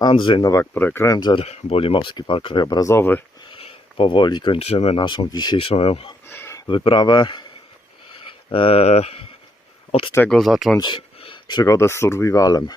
Andrzej Nowak, projekt Ranger, Bolimowski Park Krajobrazowy. Powoli kończymy naszą dzisiejszą wyprawę. E, od tego zacząć przygodę z survivalem.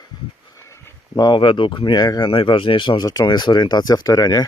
No, według mnie najważniejszą rzeczą jest orientacja w terenie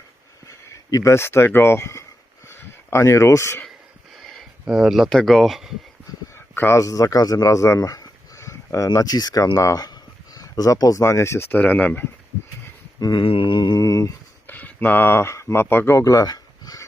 i bez tego ani rusz. E, dlatego każ, za każdym razem e, naciskam na zapoznanie się z terenem na mapach Google.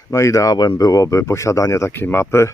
No ideałem byłoby posiadanie takiej mapy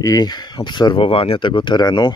i obserwowanie tego terenu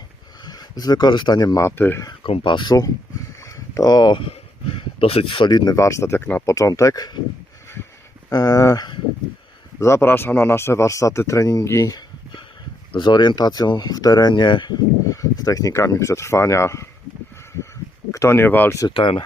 z wykorzystaniem mapy kompasu. To dosyć solidny warsztat jak na początek. E, zapraszam na nasze warsztaty, treningi z orientacją w terenie, z technikami przetrwania. Kto nie walczy, ten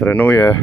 trenuje.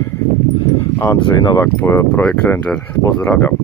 Andrzej Nowak, Projekt Ranger. Pozdrawiam.